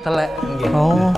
Telek. Nggih. Oh.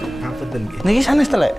Ngapunten nggih. Niki sanes telek.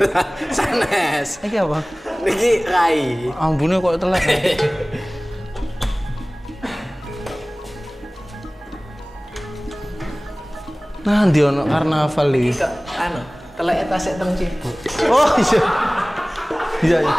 Sanes. Iki apa? Niki rai. Ambune kok telek. Nah, ndi ono karnaval iki? Anu, telek tasik teng Cibuk. Oh, iya. Iya, iya.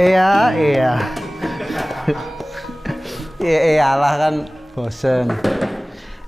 Iya, iya. Iya, iyalah kan bosen.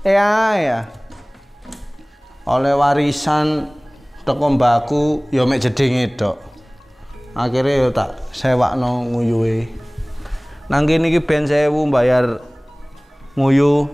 Iya, iya. Oleh warisan teko mbakku ya mek jedinge tok. Akhirnya ya tak sewakno nguyuhe. Nang kene iki ben 1000 bayar nguyu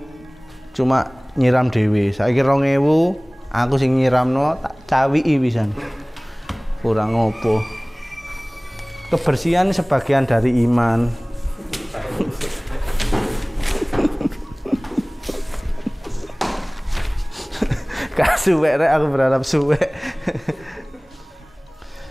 cuma nyiram dhewe. Saiki 2000 aku sing nyiramno tak cawiki pisan. Kurang ngopo. Kebersihan sebagian dari iman. Gak suwek rek aku berharap suwek.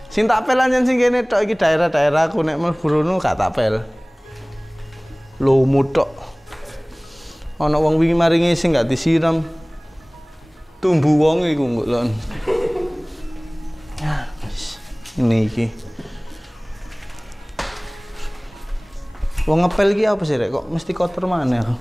sing tak pel anjen sing kene tok iki daerah-daerah aku nek mlebu rono gak tak pel. Lumut tok. Ana wong wingi maringi sing gak disiram. Tumbu wong iku mbok lon. Wis. Ini iki. Wong ngepel iki apa sih rek kok mesti kotor mana aku?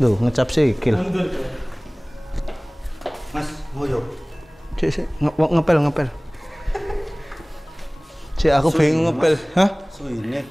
Duh, ngecap sikil. Cek sik nge ngepel ngepel. Cek aku bingung ngepel. Hah? Suwine.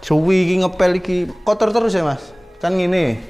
Suwi iki ngepel iki kotor terus ya, Mas? Kan ngene.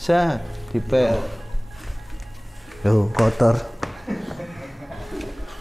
Sa, dipel. Loh, kotor.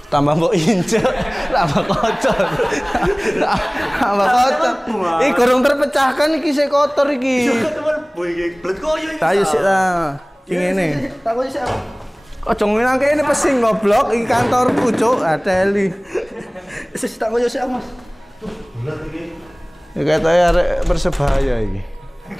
Tambah mbok injek, tambah kotor. tambah kotor. Ih, gorong terpecahkan iki sik kotor iki. boy iki blet koyo iki. Ayo sik ta. Iki ngene. Takon sik apa? Ojo nang kene pesing goblok iki kantorku, Cuk. Ateli. Wis tak koyo sik Mas. Ya ketoke arek persebaya iki.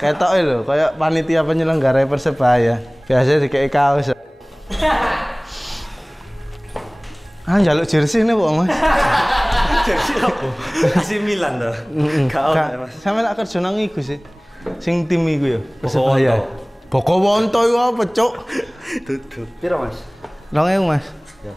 Ketoke lho, kayak panitia penyelenggara persebaya. Biasanya dikei kaos. Ah, njaluk jersey nih, Pak, Mas. Jersey apa? AC Milan to. Gak ono ya, Mas. Sampe lak kerja nang iku sih. Sing tim iku ya, Persebaya. Bokowonto iku apa, Cuk? Duduk. Piro, Mas? 2000, Mas. Ya.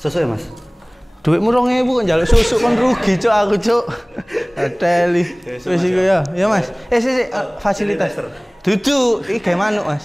Sesuai, Mas. Duitmu 2000 kok njaluk susu kan rugi, Cuk, aku, Cuk. Ateli. Wis iku ya. Ya, Mas. Eh, sih, sih, eh, fasilitas. Dudu, iki gawe manuk, Mas.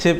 Sip.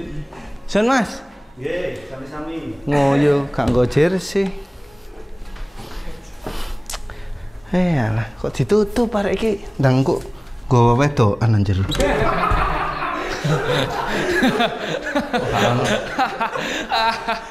Sun, Mas. Nggih, sami-sami. Ngoyo, gak nggo jersey. Eh, alah, kok ditutup arek iki? Ndang kok nggo wedokan anjir.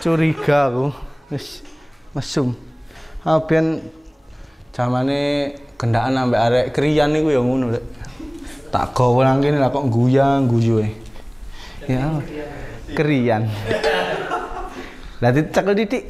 Curiga aku. Wis mesum. Ah ben zamane gendaan ambek arek kriyan iku ya ngono lek. Tak gawe nang kene lah kok guyang guyu e. Ya. Kriyan. Lah dicekel titik.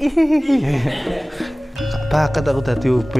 Gak bakat aku dadi OB.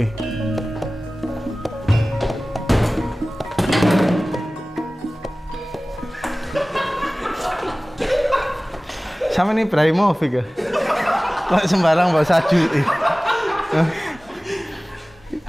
Sama nih Ibrahimovic ya. Kok sembarang bawa saju.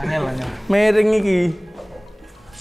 Angel angel. Miring iki.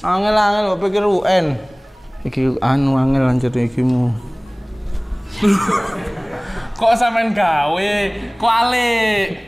Angel-angel kok pikir UN. Iki anu angel anjir iki mu. Kok sampean gawe? Kuali.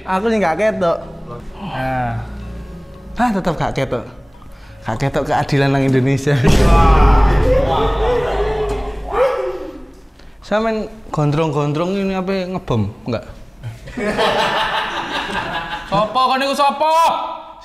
Aku sih gak ketok. Nah, Ah, tetap gak ketok. Gak ketok keadilan nang Indonesia. Sampean gondrong-gondrong ini apa ngebom? Enggak. sopo kon niku sopo?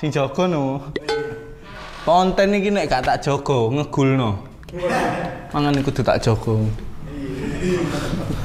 Sing jaga no. Konten iki nek gak tak jaga, ngegulno. Mangan kudu tak jaga.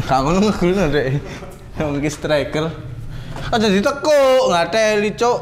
Gak ngono ngegulno rek. Yang iki striker. Aja ditekuk, ngateli, Cuk.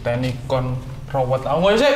Teni kon rawat aku sih.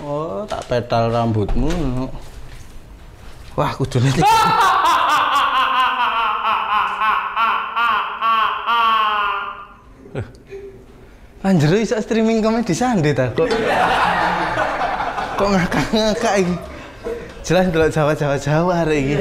Oh, tak pedal rambutmu. Wah, kudune. Anjir iso streaming komedi sandi ta kok. Kok ngakak-ngakak iki. Jelas ndelok Jawa-Jawa Jawa arek iki.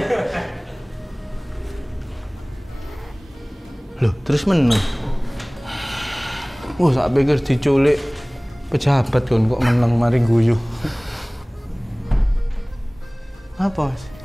Loh, terus meneng. Wah, tak pikir diculik pejabat kon kok menang mari guyu. Apa, Mas?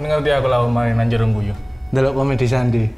Kan ngerti aku lah main nang jero guyu. Delok komedi Sandi.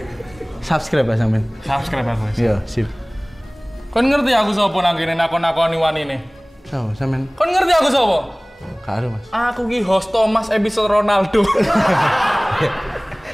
Subscribe ya sampean. Subscribe aku. Iya, sip. Kon ngerti aku sapa nang kene nakon-nakoni wanine. So, sampean Kon ngerti aku sapa? karo, Mas. Aku ki host Thomas episode Ronaldo.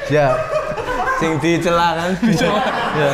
Ya. Sing dicela kan. Ya.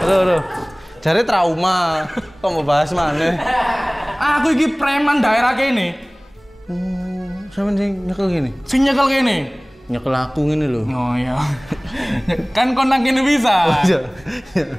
Aduh, aduh. Jare trauma. Kok mau bahas mana? aku iki preman daerah kene. Oh, sampean sing nyekel gini. Sing nyekel kene. Nyekel aku ngene lho. Oh iya. kan kon nang kene bisa. Iya.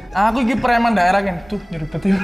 Aku iki preman daerah kene. Tuh nyeribet ya.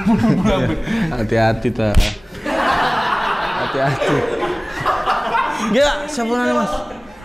Hati-hati ta. Hati-hati. Gila, siapa nanya mas?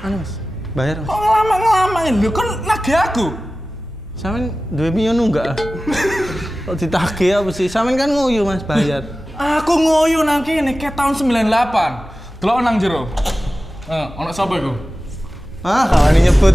Anu mas, bayar mas. Kok ngelama-ngelamain lho kon nagih aku. Sampean duwe piye nunggak? Kok ditagih apa sih? Sampean kan nguyu mas, bayar. Aku ngoyo nang kene ke tahun 98. Delok nang jero. Eh, ono sapa iku? Ah, kawan nyebut.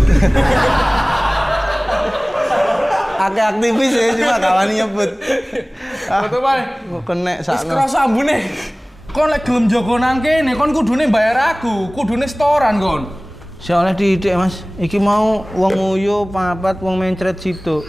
Akeh aktivis ya, cuma kawan nyebut. Ah, Foto bae. kok kena Wis sakno. kerasa ambune. Kon lek gelem jaga nang kene, kon kudune bayar aku, kudune setoran kon. Soalnya didik mas, iki mau uang nguyu, papat, uang mencret situ.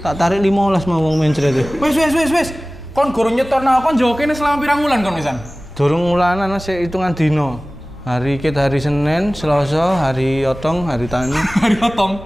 Tak tarik 15 mau uang mencret itu. Wis wis wis wis. Kon gurung nyetorno kon jaga kene selama pirang wulan kon pisan? Durung mulanan mas, hitungan dino. Hari kita hari Senin, Selasa, hari Otong, hari Tani. Hari otong.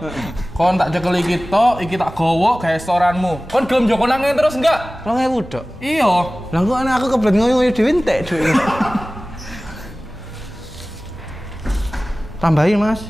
Kon tak cekel iki tok, iki tak gowo gawe setoranmu. Kon gelem jaga nang kene terus enggak? Rong ewu dok. Iya. Lah kok anak aku kebelet nguyu-nguyu dhewe entek duit. Tambahin mas.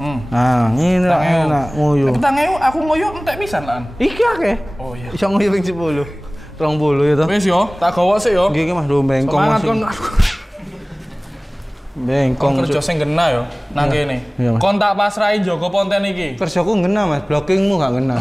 Hmm. Nah, ini lah enak nguyu. Petang ewu aku ngoyo entek pisan lan. Iki akeh. Oh iya. Iso nguyu ping 10. Rong puluh ya toh. Wis yo, tak gowo sik yo. Iki mas do bengkong Semangat mas. kon. Bengkong. Kon kerja sing gena yo nang kene. Iya. Kon tak pasrahin jaga konten iki. Kerjaku ngena mas, blockingmu gak ngena.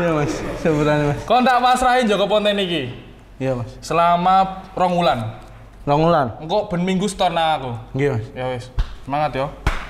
Iya mas, sebutannya mas. Kon tak pasrahin jaga konten iki. Iya mas. Selama rong wulan. Rongulan. Engko ben minggu store nang aku. Iya mas. Ya wis. Semangat yo.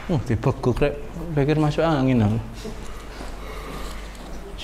Uh, dibeguk rek. Pikir masuk angin aku.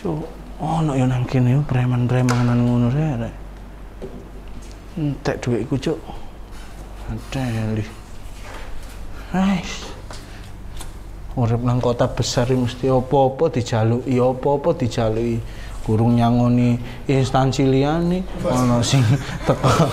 Cuk, oh no yo nang kene yo preman-premanan ngono rek. Entek dhuwitku cuk. Adeli. Ais. Urip nang kota besar mesti apa-apa dijaluki, apa-apa dijaluki. Kurung nyangoni instansi liyane, ana sing teko.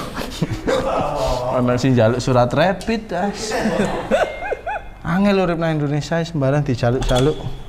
ana sing jaluk surat rapid, as. Angel urip nang Indonesia sembarang dijaluk-jaluk.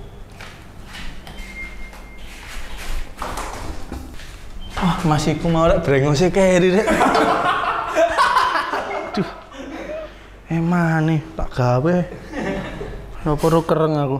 Wah, masih ku mau rek brengose keri rek. Duh. Emang nih, tak gawe. Ya perlu kereng aku.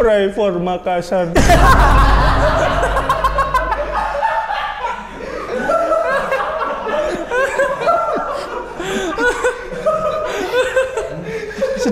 Pray for Makassar.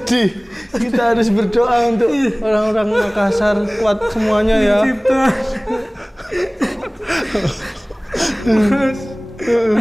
Sedih. Kita harus berdoa untuk orang-orang Makassar kuat semuanya ya.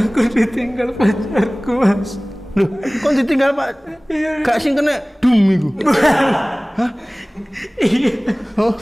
Aku ditinggal pacarku, Mas. Loh, kok ditinggal Pak? Gak sing kena dum iku. Iya. Oh,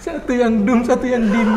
Satu yang dum, satu yang dim.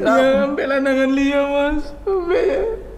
ya, sampai lanangan Lia, Mas. Sampai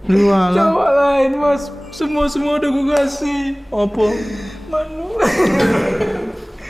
lu alah. cowok lain, Mas. Semua-semua udah gue kasih. Apa? Manu.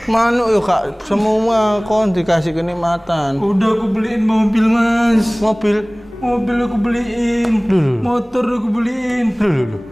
Manuk yo Kak, semua kon dikasih kenikmatan. Udah aku beliin mobil, Mas. Mobil. Mobil aku beliin. Loh. Motor aku beliin. Loh, loh.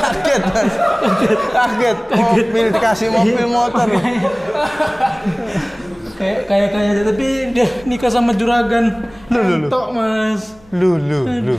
Kaget, Mas. Kaget. Mobil dikasih mobil motor. Kayak kayak kayak aja tapi dia nikah sama juragan. Loh, loh. Entok, Mas. Lu lu lu.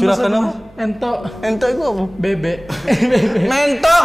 Juragan apa? Entok. Entok iku apa? Bebek. Mentok.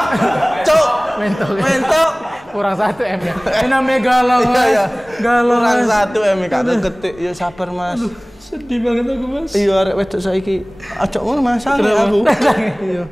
Cuk. Mentok. Mentok. Kurang satu M ya. Namanya galau, Mas. Iya, iya. Galau, Kurang Mas. satu em kak ketik. Ya sabar, Mas. Sedih banget aku, Mas. Iya arek wedok saiki. Aja ngono Mas, sange Kenapa? aku. Iya.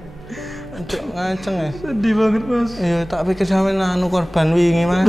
Ngaceng ya. Sedih banget mas. Iya, tak pikir sampe anu korban wingi, Mas.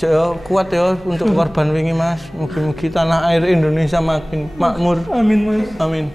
Yo, kuat ya untuk korban wingi, Mas. Mugi-mugi tanah air Indonesia makin makmur. Amin mas. Amin.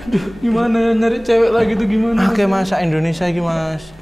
Aduh gimana ya nyari cewek lagi tuh gimana? Oke, Mas, sak Indonesia iki, Mas.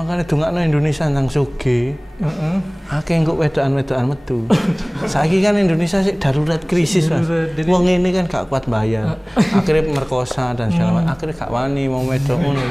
Makanya dongakno Indonesia nang sugih. Heeh. Akeh engko wedokan-wedokan metu. Saiki kan Indonesia sih darurat krisis, Mas. Wong ini kan gak kuat bayar. Akhirnya merkosa dan segala macam. Akhirnya gak wani mau wedok ngono.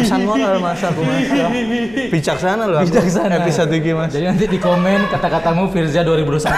Pesan moral Mas aku, Mas. Bijaksana loh aku. Bijaksana. Episode iki, Mas. Jadi nanti di komen kata-katamu Firza 2021.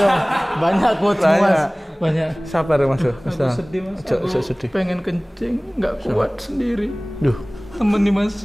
Ya, banyak quotes mas. Banyak. Sabar ya, Mas. Aku Ustaz. sedih mas. Ojo, Aku sedih. Pengen kencing, nggak kuat sendiri. Duh, Temen nih mas.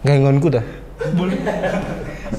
ngengonku dah. Boleh.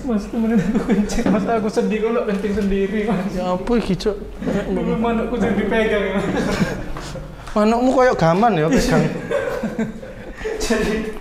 Mas temenin aku kencing. Mas aku sedih kalau kencing sendiri mas. Ya apa iki, Cuk? Dulu manukku jadi dipegang ya mas. Manukmu koyo gaman ya pegang. Jadi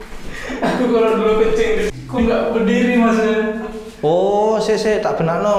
aku kalau dulu kencing, aku nggak berdiri mas ya. Oh, sese tak benakno.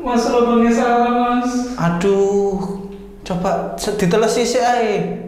Mas lubangnya salah mas. Aduh. Coba se- diteles sisik ae.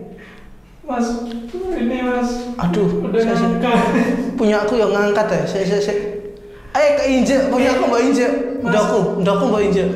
Mas ini mas. Aduh, Udah sese. ngangkat. Punya aku yang ngangkat ya. Sik sik sik. Ayo keinjek, punya aku mbak injek. Udah aku, udah aku mbak injek.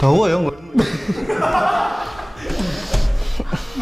Tahu ya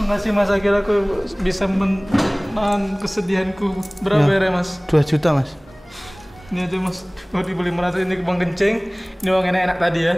nggak? Makasih mas akhirnya aku bisa menahan kesedihanku. Berapa ya, mas? 2 juta mas. Ini aja mas. Oh dibeli merata ini bang kencing. Ini uang enak-enak tadi ya.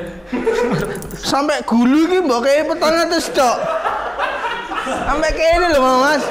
Sampai gulu ki mbok kayak petang atas dok. Sampai kayak ini loh mas.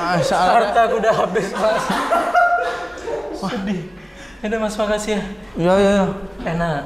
Ah. Harta aku udah habis mas. Sedih. Ini mas makasih ya. Ya ya ya. Enak.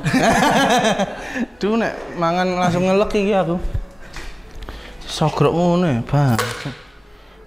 Duh nek mangan langsung ngelek iki aku. Sogrok ngono Bang.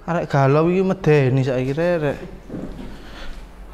Arek galau iki medeni saiki rek.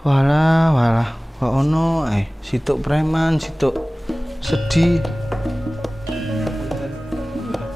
Walah, walah. Kok ono eh situk preman, situk sedih.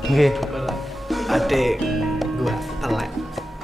Nggih, Adik gua telek.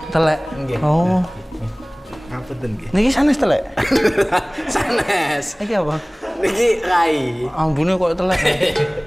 telek. Nggih. Oh, Ngapunten nggih. niki sanes telek. Sanes. Iki apa? Niki Rai. Ambune kok telek.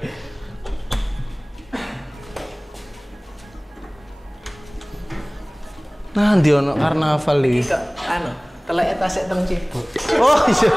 Nah, ndi ono karnaval iki? Kok anu, teleke tasik teng cibuk. Oh iya.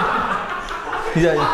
Iya iya.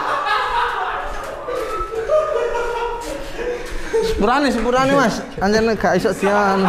Sepurane, sepurane Mas. Anjene gak iso dian.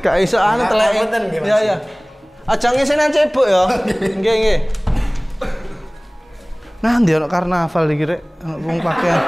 Gak iso anu telek. Ngapunten nggih, Mas. Iya iya. Aja ngisinan cebok ya. Nggih nggih. Nah, ndi ono karnaval iki rek, ono wong pakaian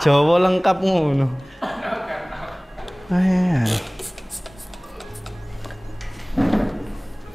Jawa lengkap ngono. Ah,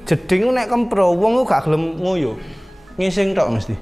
Jeding nek kempro wong gak gelem ngoyo. Ngising tok mesti.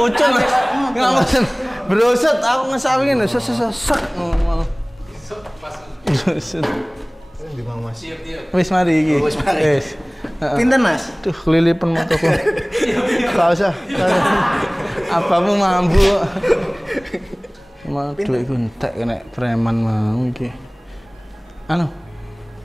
Ucun lah. Ngapain? Broset aku ngesawi ngene ses ses sek. Broset. Di Mang Mas. Wis mari iki. Oh, wis mari. Pinten Mas? Duh, kelilipan motoku. Gak usah. gak usah. Apamu mampu. Cuma duit ku entek kena preman mau iki. Anu.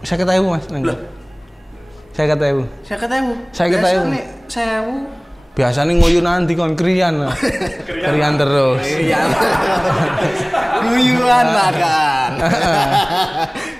Saya ketahui Mas. nang. Saya ketahui. Saya ketemu. Saya ketemu. Biasane sewu. Biasanya nguyu nanti kon krian. krian terus. Iya. Guyuan lah kan.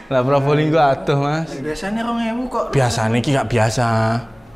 Lah Probolinggo aduh Mas. Biasanya 2000 kok. Biasanya iki gak biasa.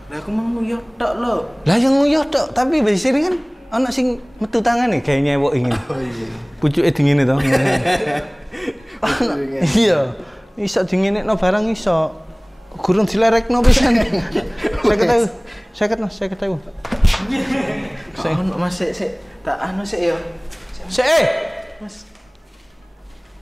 Lah aku mau nguyuh tok lho. Lah yang nguyuh tok, tapi biasanya kan ana sing metu tangan nih kayak nyewok ingin. Oh iya. Pucuke dingine to. Iya. Iso dinginekno barang iso. Gurung dilerekno pisan. Saya ketahu. Saya ketahu, saya ketahu. Kok ono Mas sik sik tak anu sik ya. Sik eh. Mas.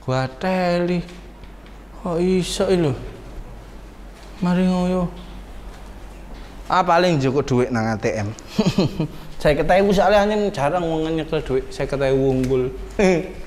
Gua teli. Kok iso lho. Mari ngoyo. Ah paling cukup duit nang ATM. saya ketahui soalnya hanya jarang nyekel duit. Saya ketahui unggul.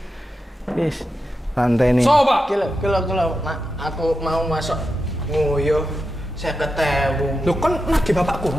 Wis. Santai nih. Coba. Kilo kilo kilo nak aku mau masuk nguyuh saya ketemu. Loh kan nagih bapakku.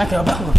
Nagih bapakku.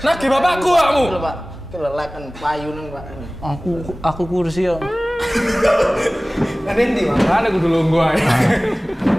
Nagih bapakku kamu. Kilo Pak. Kilo lek kan payu nang Pak. Aku aku kursi ya. Mas? Mana kudu lungguh ae.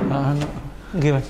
Anu, nggih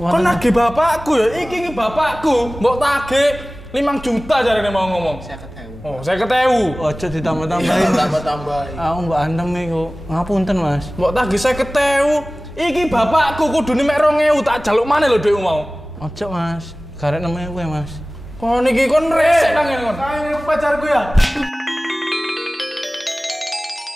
Kon nagih bapakku ya, iki iki bapakku. Mbok tagih 5 juta jarene mau ngomong. Saya ketemu. Oh, saya ketemu. Ojo ditambah-tambahin. Mas. Tambah-tambah. Aku mbak antem iku. Ngapunten, Mas. Mbok saya ketemu. Iki bapakku kudu mek 2000 tak jaluk mana lho dhekmu mau. Ojo, Mas. Garek namanya gue, Mas. Kon iki kon resek nang ngene kon. Kayak pacarku ya.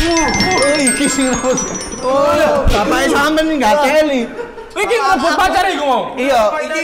Oh, iki Mas. Oh, bapaknya sampean nih nggak teli. Iki ngebut pacar iku mau. Iya. Iki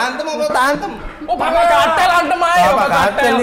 antem apa tak antem? Oh, bapak gatel antem ae, bapak gatel.